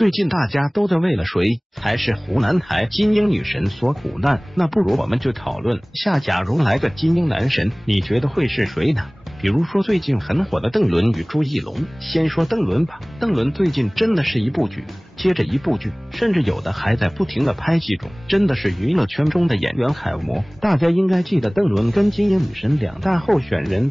最近大家都在为了谁才是湖南台金鹰女神所苦难，那不如我们就讨论下，假如来个金鹰男神，你觉得会是谁呢？比如说最近很火的邓伦与朱一龙，先说邓伦吧。邓伦最近真的是一部剧接着一部剧，甚至有的还在不停的拍戏中，真的是娱乐圈中的演员楷模。大家应该记得邓伦跟金鹰女神两大候选人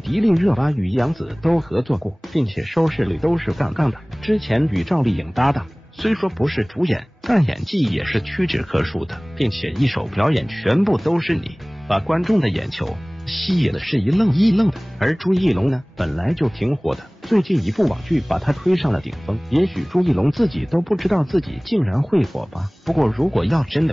迪丽热巴与杨紫都合作过，并且收视率都是杠杠的。之前与赵丽颖搭档，虽说不是主演，但演技也是屈指可数的，并且一手表演全部都是你，把观众的眼球。吸引的是一愣一愣的，而朱一龙呢，本来就挺火的，最近一部网剧把他推上了顶峰。也许朱一龙自己都不知道自己竟然会火吧。不过如果要真的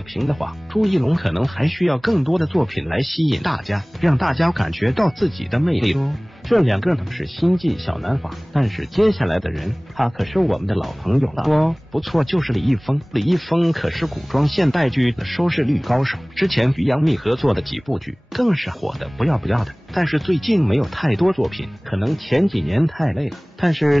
评的话，朱一龙可能还需要更多的作品来吸引大家，让大家感觉到自己的魅力哦。这两个呢是新晋小男孩，但是接下来的人，他可是我们的老朋友了哦。不错，就是李易峰。李易峰可是古装现代剧的收视率高手，之前与杨幂合作的几部剧更是火的不要不要的。但是最近没有太多作品，可能前几年太累了。但是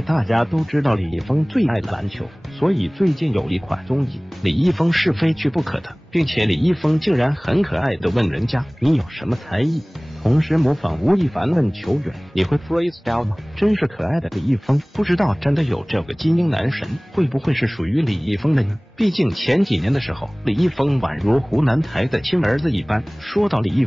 大家都知道李易峰最爱篮球，所以最近有一款综艺，李易峰是非去不可的，并且李易峰竟然很可爱的问人家：“你有什么才艺？”同时模仿吴亦凡问球员：“你会 freestyle 吗？”真是可爱的李易峰，不知道真的有这个金鹰男神，会不会是属于李易峰的呢？毕竟前几年的时候，李易峰宛如湖南台的亲儿子一般。说到李易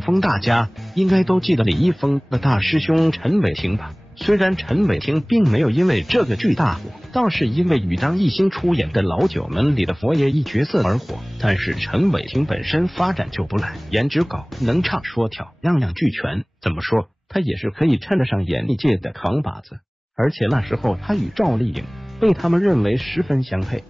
峰，大家应该都记得李易峰的大师兄陈伟霆吧？虽然陈伟霆并没有因为这个剧大火，倒是因为与张艺兴出演的《老九门》里的佛爷一角色而火。但是陈伟霆本身发展就不赖，颜值高，能唱说跳，样样俱全。怎么说，他也是可以称得上演艺界的扛把子。而且那时候他与赵丽颖被他们认为十分相配，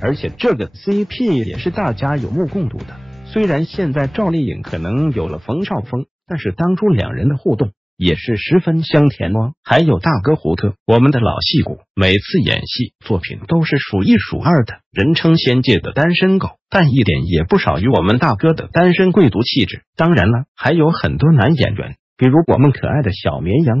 而且这个 CP 也是大家有目共睹的。虽然现在赵丽颖可能有了冯绍峰，但是当初两人的互动。也是十分香甜哦。还有大哥胡歌，我们的老戏骨，每次演戏作品都是数一数二的，人称仙界的单身狗，但一点也不少于我们大哥的单身贵族气质。当然了，还有很多男演员，比如我们可爱的小绵羊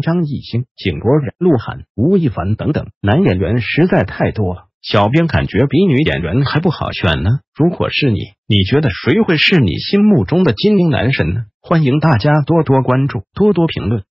张艺兴、井柏然、鹿晗、吴亦凡等等，男演员实在太多了。小编感觉比女演员还不好选呢。如果是你，你觉得谁会是你心目中的精英男神呢？欢迎大家多多关注，多多评论。